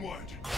onward!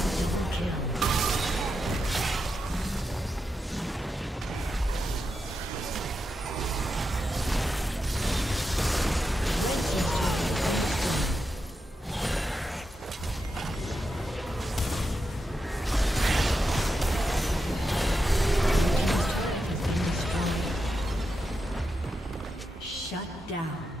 Down.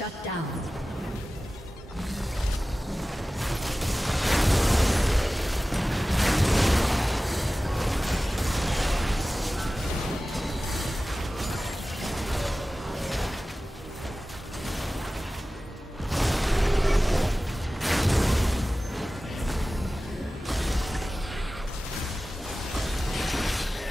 Shut down.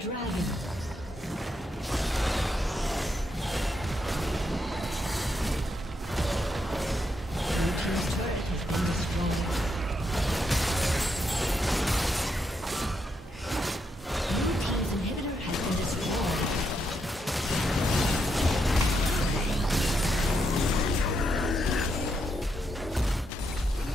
Slain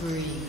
the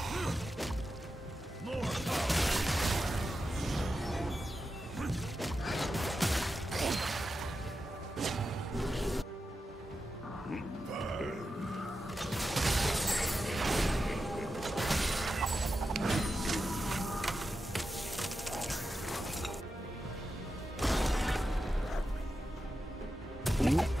Mm-hmm.